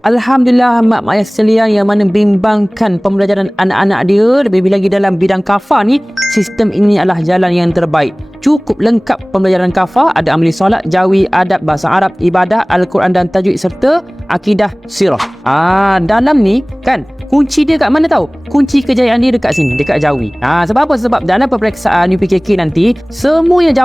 Alhamdulillah mak ayah sekalian yang mana bimbangkan pembelajaran anak-anak dia lebih lagi dalam bidang kafa ni sistem ini adalah jalan yang terbaik. Cukup lengkap pembelajaran kafa ada amali solat jawi adab bahasa Arab ibadah al-Quran dan tajwid serta akidah sirah. Ah dalam ni kan kunci dia kat mana tahu kunci kejayaan dia dekat sini dekat jawi ah sebab apa? Sebab dalam peperiksaan UPKK nanti semuanya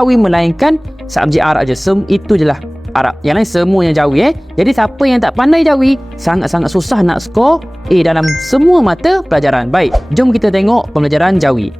jawi melainkan subjek Arab je. Sem itu je lah Arab. Yang lain semuanya Jawi eh. Jadi siapa yang tak pandai Jawi, sangat-sangat susah nak skor A dalam semua mata pelajaran. Baik, jom kita tengok pembelajaran Jawi.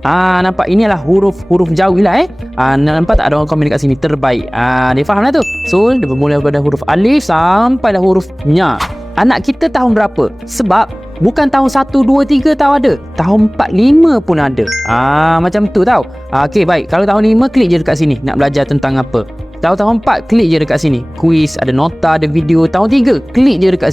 Ah nampak inilah huruf-huruf Jawi lah eh. Ah nampak tak ada orang komen dekat sini terbaik. Ah dia faham lah tu. So dia bermula daripada huruf alif sampai dah huruf nya. Anak kita tahun berapa? Sebab bukan tahun 1 2 3 tahu ada. Tahun 4 5 pun ada. Ah macam tu tau. Ah okey baik. Kalau tahun 5 klik je dekat sini nak belajar tentang apa. Tahun-tahun 4 klik je dekat sini. Quiz, ada nota, ada video. Tahun 3 klik je dekat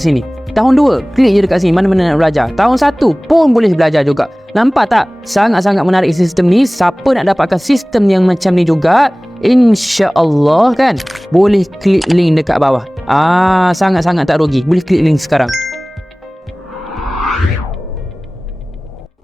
sini. Tahun 2 klik je dekat sini mana-mana nak belajar. Tahun 1 pun boleh belajar juga. Nampak tak? Sangat-sangat menarik sistem ni. Siapa nak dapatkan sistem yang macam ni juga, insya-Allah kan, boleh klik link dekat bawah. Ah, sangat-sangat tak rugi. Boleh klik link sekarang.